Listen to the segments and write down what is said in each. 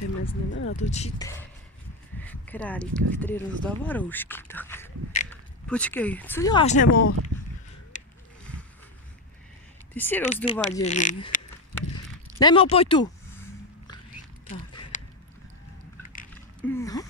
Jdeme znovu natočit králíka, který rozdává roušky. Tak. Počkej, co děláš, Nemo? Ty jsi rozdovaděný. Nemo, pojď tu. Tak. No.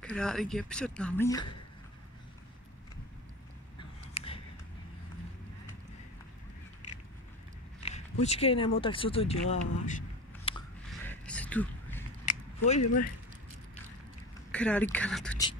Králík je před námi. Počkej, Nemo, tak co to děláš? Se tu pojďme králíka natočit.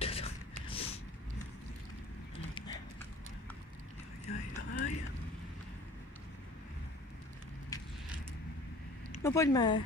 No pojďme.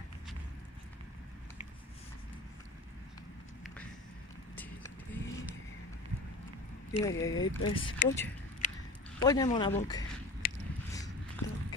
Jej, jej, jej, pes, pojď. Pojď Nemo na bok. Tak.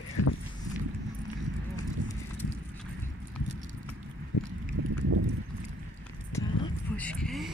Tak, počkej.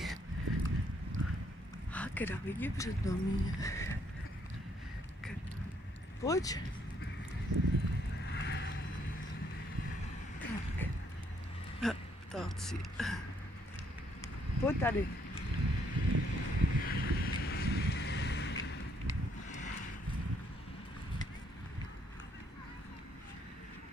A králík je před námi. K- Pojď. Ptáci. Pojď tady.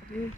Tady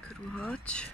kruhač.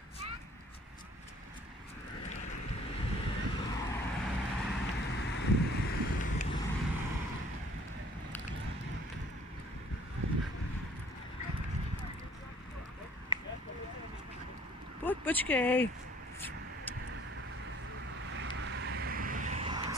Pojď, počkej.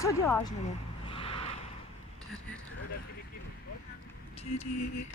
Co děláš? Tady. Tady.